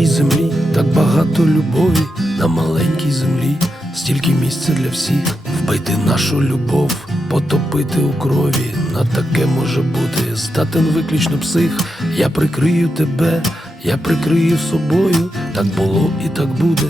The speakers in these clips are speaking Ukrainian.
маленькій землі, так багато любові на маленькій землі, стільки місця для всіх, вбити нашу любов, потопити у крові. На таке може бути здатен виключно псих. Я прикрию тебе, я прикрию собою. Так було і так буде.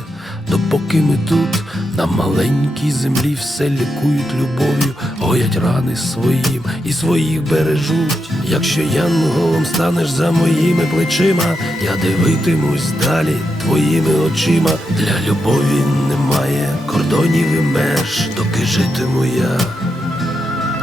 Допоки ми тут, на маленькій землі, все лікують любов'ю, гоять рани своїм і своїх бережуть. Якщо янголом станеш за моїми плечима, я дивитимусь далі твоїми очима. Для любові немає кордонів і меж, доки житиму я,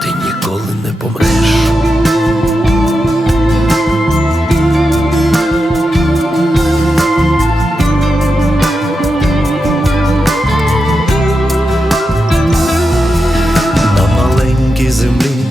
ти ніколи не помреш.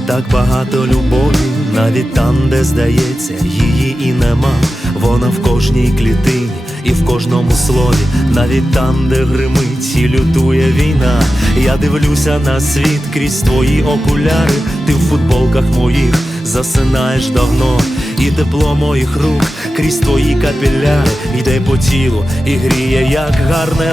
Так багато любові, навіть там, де здається, її і нема. Вона в кожній клітині і в кожному слові, навіть там, де гримить і лютує війна. Я дивлюся на світ крізь твої окуляри, ти в футболках моїх засинаєш давно, і тепло моїх рук крізь твої капіляри йде по тілу і гріє, як гарне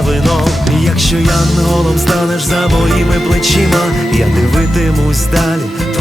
вино. Якщо янголом станеш за моїми плечима, я дивитимусь далі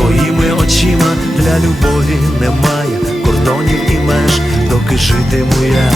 очима. Для любові немає кордонів і меж, доки житиму я,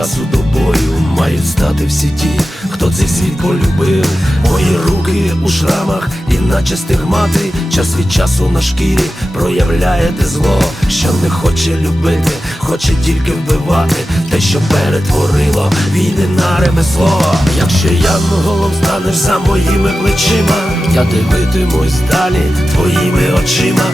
часу до бою мають стати всі ті, хто цей світ полюбив. Мої руки у шрамах, і наче стигмати, час від часу на шкірі проявляє те зло, що не хоче любити, хоче тільки вбивати те, що перетворило війни на ремесло. Якщо янголом станеш за моїми плечима, я дивитимусь далі твоїми очима.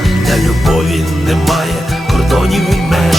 Для любові немає кордонів і меж,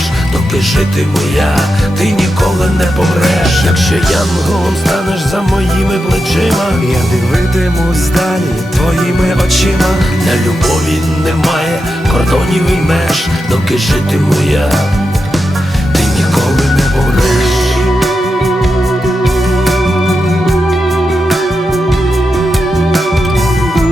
доки житиму я, ти ніколи не помреш. Якщо янголом станеш за моїми плечима, Я дивитимусь далі твоїми очима. На любові немає кордонів і меж, доки житиму я,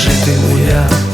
житиму я,